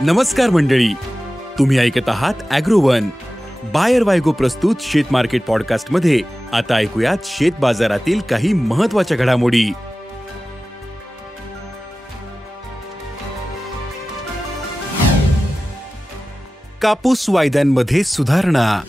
नमस्कार मंडळी. तुम्ही ऐकत आहात अॅग्रोवन. बायर वायगो प्रस्तुत शेत मार्केट पॉडकास्टमध्ये आता ऐकूयात शेत बाजारातील काही महत्त्वाच्या घडामोडी. कापूस वायद्यांमध्ये सुधारणा.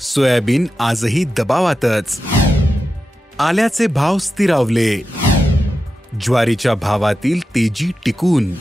सोयाबीन आजही दबावातच. आल्याचे भाव स्थिरावले. ज्वारीच्या भावातील तेजी टिकून.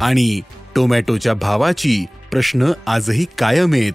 आणि टोमॅटोच्या भावाची प्रश्न आजही कायम आहेत.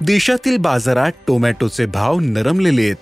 देशातील बाजारात टोमॅटोचे भाव नरमलेले आहेत.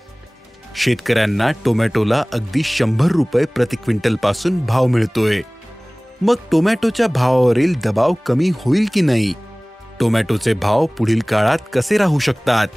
शेतकऱ्यांना टोमॅटोला अगदी शंभर रुपये प्रति क्विंटलपासून भाव मिळतोय. मग टोमॅटोच्या भावावरील दबाव कमी होईल की नाही? टोमॅटोचे भाव पुढील काळात कसे राहू शकतात?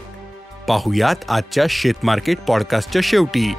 पाहुयात आजच्या शेतमार्केट पॉडकास्टच्या शेवटी.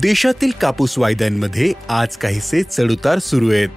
देशातील कापूस वायद्यांमध्ये आज काहीसे चढउतार सुरू आहेत.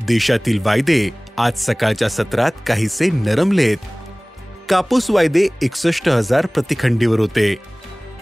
देशातील वायदे आज सकाळच्या सत्रात काहीसे नरमलेत. कापूस वायदे एकसष्ट हजार प्रतिखंडीवर होते.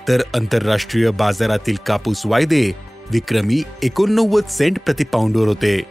तर आंतरराष्ट्रीय बाजारातील कापूस वायदे विक्रमी एकोणनव्वद सेंट प्रतिपाऊंडवर होते.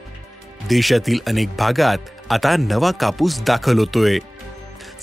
देशातील अनेक भागात आता नवा कापूस दाखल होतोय.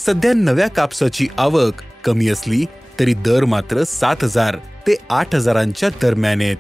सध्या नव्या कापसाची आवक कमी असली तरी दर मात्र सात हजार ते आठ हजारांच्या दरम्यान आहेत.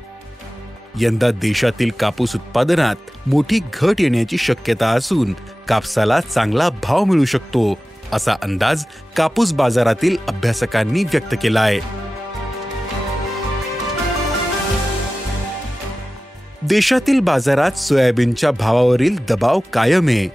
यंदा देशातील कापूस उत्पादनात मोठी घट येण्याची शक्यता असून कापसाला चांगला भाव मिळू शकतो असा अंदाज कापूस बाजारातील अभ्यासकांनी व्यक्त केला आहे. देशातील बाजारात सोयाबीनच्या भावावरील दबाव कायम आहे.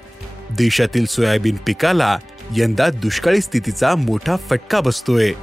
देशातील सोयाबीन पिकाला यंदा दुष्काळी स्थितीचा मोठा फटका बसतोय.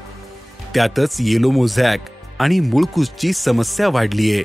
त्यातच येलो मोझॅक आणि मुळकूसची समस्या वाढलीये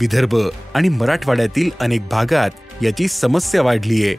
विदर्भ आणि मराठवाड्यातील अनेक भागात याची समस्या वाढलीये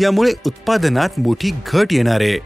यामुळे उत्पादनात मोठी घट येणार आहे.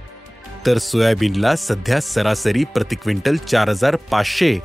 तर सोयाबीनला सध्या सरासरी प्रति क्विंटल चार हजार पाचशे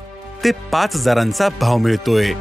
ते पाच हजारांचा भाव मिळतोय.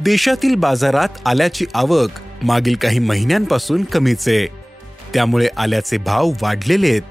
देशातील बाजारात आल्याची आवक मागील काही महिन्यांपासून कमीच आहे. त्यामुळे आल्याचे भाव वाढलेले आहेत.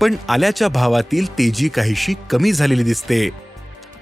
पण आल्याच्या भावातील तेजी काहीशी कमी झालेली दिसते.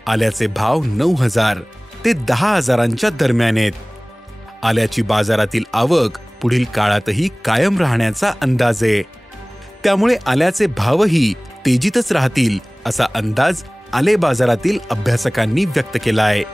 आल्याचे भाव नऊ हजार ते दहा हजारांच्या दरम्यान आहेत. आल्याची बाजारातील आवक पुढील काळातही कायम राहण्याचा अंदाज आहे. त्यामुळे आल्याचे भावही तेजीतच राहतील असा अंदाज आले बाजारातील अभ्यासकांनी व्यक्त केला आहे.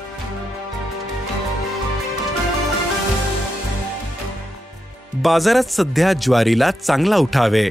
बाजारात सध्या ज्वारीला चांगला उठावे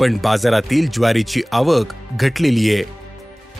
पण बाजारातील ज्वारीची आवक घटलेली आहे.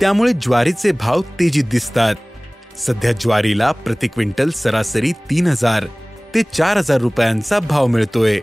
त्यामुळे ज्वारीचे भाव तेजीत दिसतात. सध्या ज्वारीला प्रति क्विंटल सरासरी तीन हजार ते चार हजार रुपयांचा भाव मिळतोय.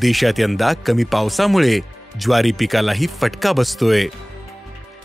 देशात यंदा कमी पावसामुळे ज्वारी पिकालाही फटका बसतोय.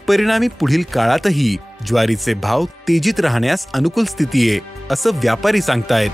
परिणामी पुढील काळातही ज्वारीचे भाव तेजीत राहण्यास अनुकूल स्थिती आहे असं व्यापारी सांगतायत.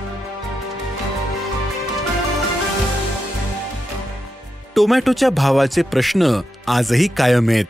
टोमॅटोच्या भावाचे प्रश्न आजही कायम आहेत.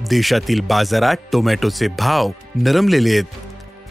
देशातील बाजारात टोमॅटोचे भाव नरमलेले आहेत.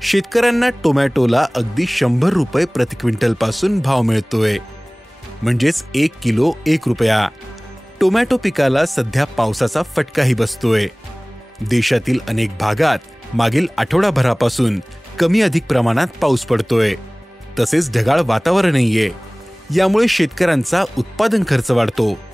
शेतकऱ्यांना टोमॅटोला अगदी शंभर रुपये प्रति क्विंटलपासून भाव मिळतोय. म्हणजेच एक किलो एक रुपया. टोमॅटो पिकाला सध्या पावसाचा फटकाही बसतोय. देशातील अनेक भागात मागील आठवडाभरापासून कमी अधिक प्रमाणात पाऊस पडतोय. तसेच ढगाळ वातावरणही यामुळे शेतकऱ्यांचा उत्पादन खर्च वाढतो.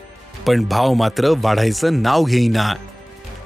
पण भाव मात्र वाढायचं नाव घेईना.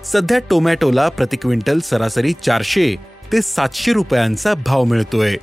सध्या टोमॅटोला प्रति क्विंटल सरासरी चारशे ते सातशे रुपयांचा भाव मिळतोय.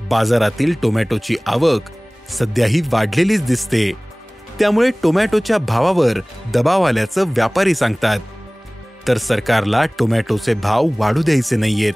बाजारातील टोमॅटोची आवक सध्याही वाढलेलीच दिसते. त्यामुळे टोमॅटोच्या भावावर दबाव आल्याचं व्यापारी सांगतात. तर सरकारला टोमॅटोचे भाव वाढू द्यायचे नाहीयेत.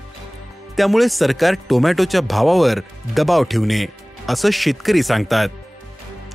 त्यामुळे सरकार टोमॅटोच्या भावावर दबाव ठेवणे असं शेतकरी सांगतात.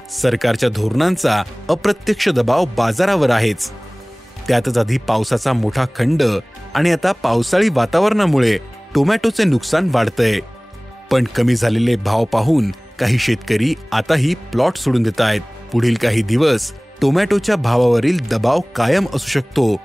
सरकारच्या धोरणांचा अप्रत्यक्ष दबाव बाजारावर आहेच. त्यातच आधी पावसाचा मोठा खंड आणि आता पावसाळी वातावरणामुळे टोमॅटोचे नुकसान वाढतंय. पण कमी झालेले भाव पाहून काही शेतकरी आताही प्लॉट सोडून देत आहेत. पुढील काही दिवस टोमॅटोच्या भावावरील दबाव कायम असू शकतो.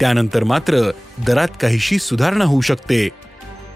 त्यानंतर मात्र दरात काहीशी सुधारणा होऊ शकते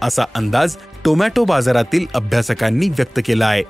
असा अंदाज टोमॅटो बाजारातील अभ्यासकांनी व्यक्त केला आहे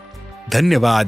धन्यवाद.